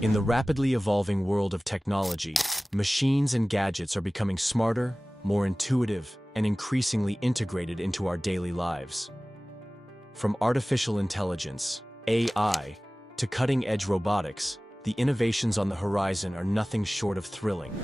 In the rapidly evolving world of technology, machines and gadgets are becoming smarter, more intuitive, and increasingly integrated into our daily lives. From artificial intelligence, AI, to cutting-edge robotics, the innovations on the horizon are nothing short of thrilling.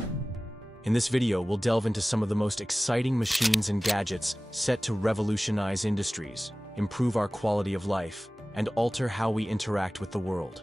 In this video, we'll delve into some of the most exciting machines and gadgets set to revolutionize industries, improve our quality of life, and alter how we interact with the world.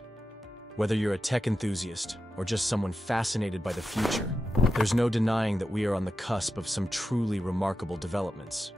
Whether you're a tech enthusiast or just someone fascinated by the future, there's no denying that we are on the cusp of some truly remarkable developments.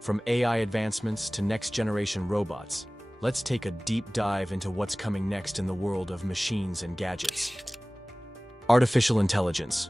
From AI advancements to next-generation robots, let's take a deep dive into what's coming next in the world of machines and gadgets. Artificial intelligence,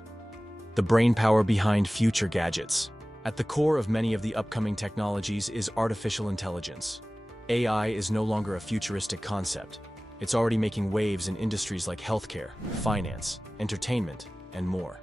the brainpower behind future gadgets. At the core of many of the upcoming technologies is artificial intelligence. AI is no longer a futuristic concept. It's already making waves in industries like healthcare, finance, entertainment, and more.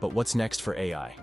But what's next for AI?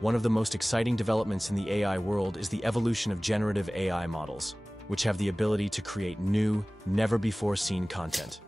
One of the most exciting developments in the AI world is the evolution of generative AI models, which have the ability to create new, never-before-seen content.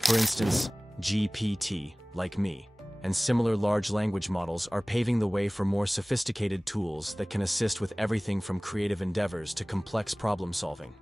For instance, GPT, like me, and similar large language models are paving the way for more sophisticated tools that can assist with everything from creative endeavors to complex problem-solving.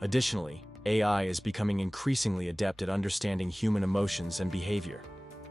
Additionally, AI is becoming increasingly adept at understanding human emotions and behavior,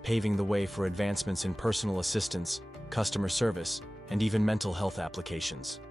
paving the way for advancements in personal assistance, customer service, and even mental health applications.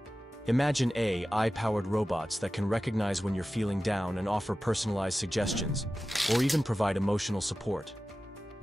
Imagine AI-powered robots that can recognize when you're feeling down and offer personalized suggestions, or even provide emotional support.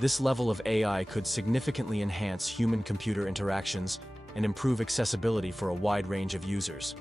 This level of AI could significantly enhance human-computer interactions and improve accessibility for a wide range of users.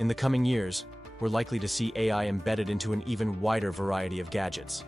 In the coming years, we're likely to see AI embedded into an even wider variety of gadgets.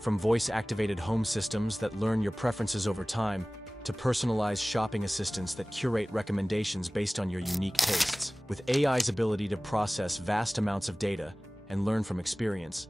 From voice-activated home systems that learn your preferences over time, to personalized shopping assistants that curate recommendations based on your unique tastes. With AI's ability to process vast amounts of data and learn from experience,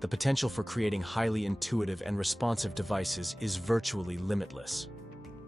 the potential for creating highly intuitive and responsive devices is virtually limitless.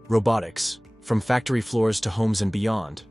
Robotics. From factory floors to homes and beyond,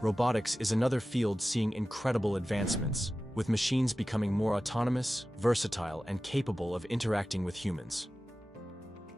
robotics is another field seeing incredible advancements with machines becoming more autonomous, versatile, and capable of interacting with humans.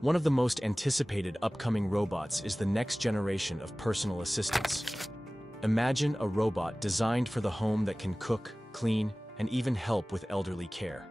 One of the most anticipated upcoming robots is the next generation of personal assistants. Imagine a robot designed for the home that can cook, clean, and even help with elderly care.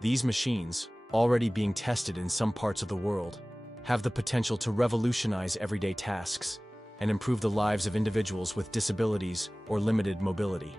These machines, already being tested in some parts of the world, have the potential to revolutionize everyday tasks and improve the lives of individuals with disabilities or limited mobility.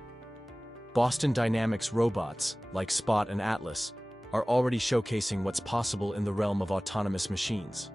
Boston Dynamics robots, like Spot and Atlas, are already showcasing what's possible in the realm of autonomous machines.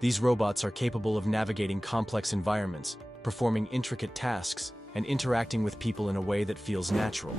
These robots are capable of navigating complex environments, performing intricate tasks, and interacting with people in a way that feels natural.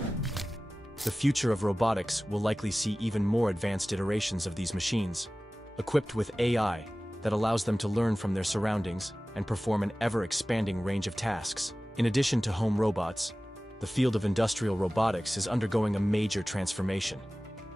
The future of robotics will likely see even more advanced iterations of these machines, equipped with AI that allows them to learn from their surroundings and perform an ever-expanding range of tasks. In addition to home robots, the field of industrial robotics is undergoing a major transformation.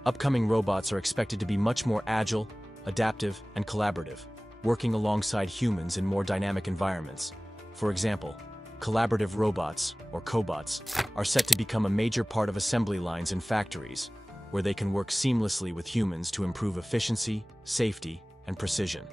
Upcoming robots are expected to be much more agile, adaptive, and collaborative, working alongside humans in more dynamic environments. For example, collaborative robots, or cobots, are set to become a major part of assembly lines in factories, where they can work seamlessly with humans to improve efficiency, safety, and precision.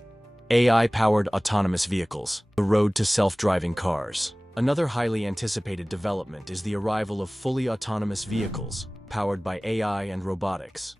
AI-powered autonomous vehicles, the road to self-driving cars. Another highly anticipated development is the arrival of fully autonomous vehicles, powered by AI and robotics.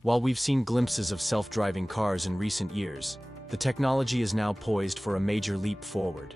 While we've seen glimpses of self-driving cars in recent years, the technology is now poised for a major leap forward.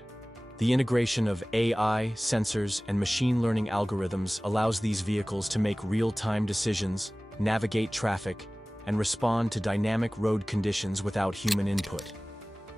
The integration of AI, sensors, and machine learning algorithms allows these vehicles to make real-time decisions, navigate traffic, and respond to dynamic road conditions without human input.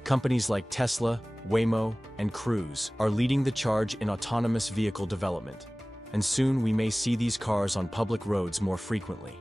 Companies like Tesla, Waymo, and Cruise are leading the charge in autonomous vehicle development, and soon we may see these cars on public roads more frequently.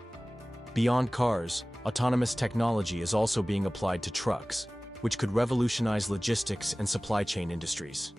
Beyond cars, autonomous technology is also being applied to trucks, which could revolutionize logistics and supply chain industries.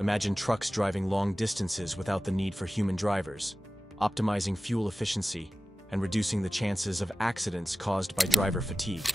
Imagine trucks driving long distances without the need for human drivers, optimizing fuel efficiency and reducing the chances of accidents caused by driver fatigue.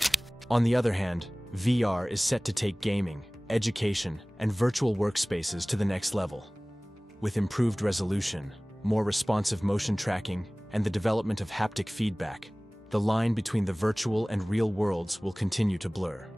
On the other hand, VR is set to take gaming, education, and virtual workspaces to the next level. With improved resolution, more responsive motion tracking, and the development of haptic feedback, the line between the virtual and real worlds will continue to blur.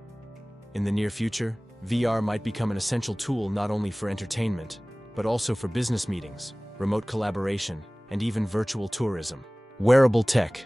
In the near future, VR might become an essential tool not only for entertainment, but also for business meetings, remote collaboration, and even virtual tourism. Wearable tech,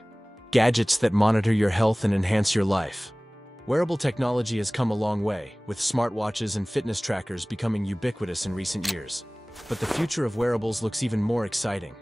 gadgets that monitor your health and enhance your life. Wearable technology has come a long way, with smartwatches and fitness trackers becoming ubiquitous in recent years. But the future of wearables looks even more exciting.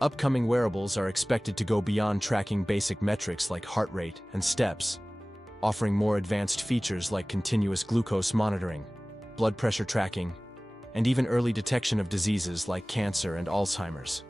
Upcoming wearables are expected to go beyond tracking basic metrics like heart rate and steps, offering more advanced features like continuous glucose monitoring, blood pressure tracking, and even early detection of diseases like cancer and Alzheimer's.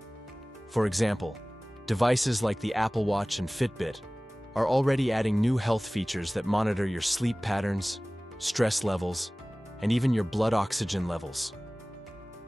For example, devices like the Apple Watch and Fitbit are already adding new health features that monitor your sleep patterns, stress levels, and even your blood oxygen levels.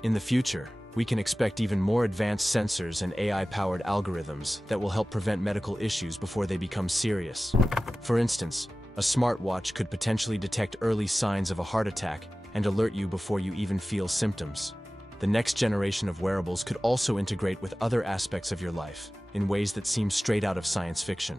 In the future, we can expect even more advanced sensors and AI-powered algorithms that will help prevent medical issues before they become serious. For instance, a smartwatch could potentially detect early signs of a heart attack and alert you before you even feel symptoms. The next generation of wearables could also integrate with other aspects of your life in ways that seem straight out of science fiction.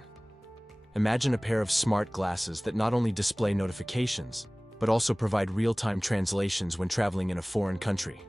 Imagine a pair of smart glasses that not only display notifications, but also provide real-time translations when traveling in a foreign country.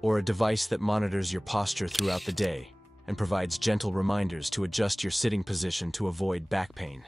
Or a device that monitors your posture throughout the day and provides gentle reminders to adjust your sitting position to avoid back pain.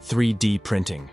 3D printing,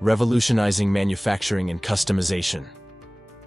revolutionizing manufacturing and customization.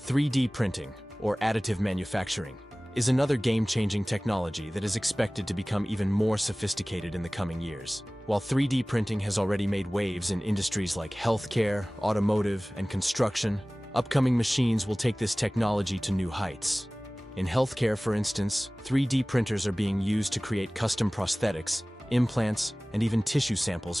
3D printing, or additive manufacturing, is another game-changing technology that is expected to become even more sophisticated in the coming years. While 3D printing has already made waves in industries like healthcare, automotive, and construction, upcoming machines will take this technology to new heights. In healthcare, for instance, 3D printers are being used to create custom prosthetics, implants, and even tissue samples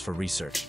for research.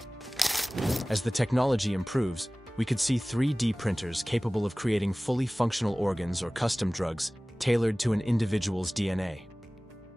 As the technology improves, we could see 3D printers capable of creating fully functional organs or custom drugs tailored to an individual's DNA.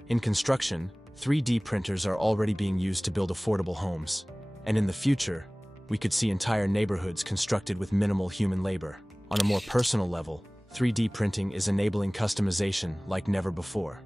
In construction, 3D printers are already being used to build affordable homes. And in the future, we could see entire neighborhoods constructed with minimal human labor. On a more personal level, 3D printing is enabling customization like never before.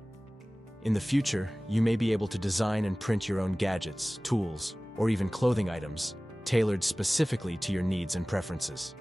In the future, you may be able to design and print your own gadgets, tools, or even clothing items, tailored specifically to your needs and preferences.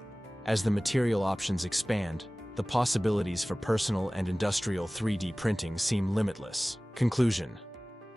As the material options expand, the possibilities for personal and industrial 3D printing seem limitless. Conclusion.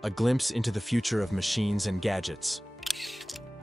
A glimpse into the future of machines and gadgets.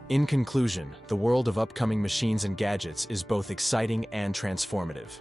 In conclusion, the world of upcoming machines and gadgets is both exciting and transformative.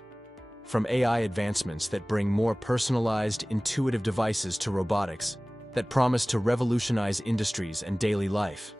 From AI advancements that bring more personalized, intuitive devices to robotics that promise to revolutionize industries and daily life,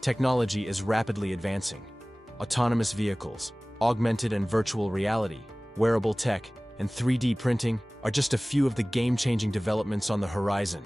technology is rapidly advancing. Autonomous vehicles, augmented and virtual reality, wearable tech, and 3D printing are just a few of the game-changing developments on the horizon.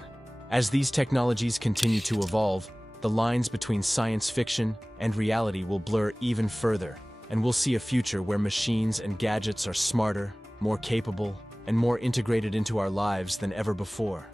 As these technologies continue to evolve, the lines between science fiction and reality will blur even further, and we'll see a future where machines and gadgets are smarter, more capable, and more integrated into our lives than ever before.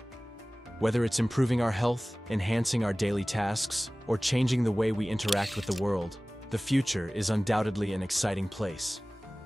Whether it's improving our health, enhancing our daily tasks, or changing the way we interact with the world, the future is undoubtedly an exciting place.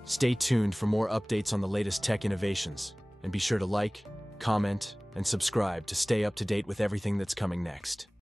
Stay tuned for more updates on the latest tech innovations, and be sure to like, comment, and subscribe to stay up to date with everything that's coming next.